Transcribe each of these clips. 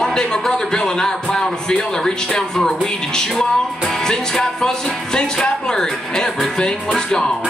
One day my brother Bill and I are plowing a field. I reached down for a weed to chew on. Things got fuzzy, things got blurry. Everything was gone.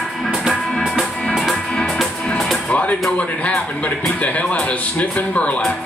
Well, I didn't know what had happened, but it beat the hell out of sniffing burlap.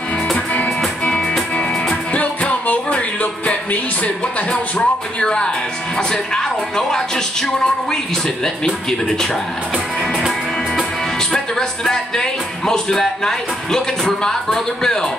Bill come over, he looked at me, he said, what the hell's wrong with your eyes? I said, I don't know, I just chewing on a weed. He said, let me give it a try. Spent the rest of that day, most of that night, looking for my brother Bill.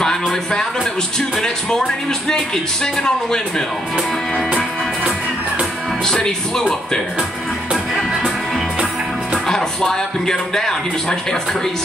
Finally found him, it was two the next morning, he was naked, singing on the windmill. Said he flew up there. I had to fly up and get him down. He was like half crazy.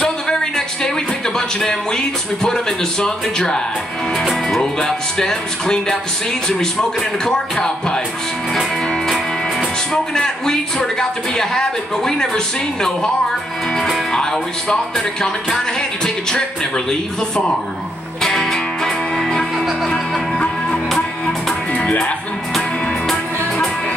So the very next day we picked a bunch of them weeds, we put them in the sun to dry. Rolled out the stems, cleaned out the seeds, and we smoked it in the corn cob pipes. Smoking that weed of got to be a habit, but we never seen no harm. I always thought that it come in kind of handy. Take a trip, never leave the farm.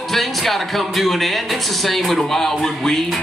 Good things gotta come to an end. It's the same with a wildwood weed.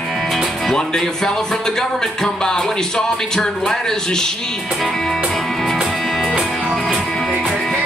One day a fellow from the government come by. When he saw me, turned white as a sheet.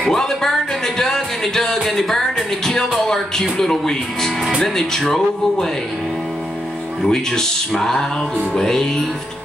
Well, they burned and they dug and they dug and they burned and they killed all our cute little weeds. And then they drove away. And we just smiled and waved,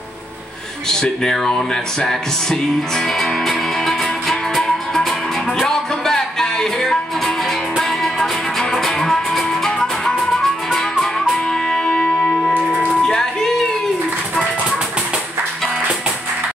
sitting there on that sack of seeds.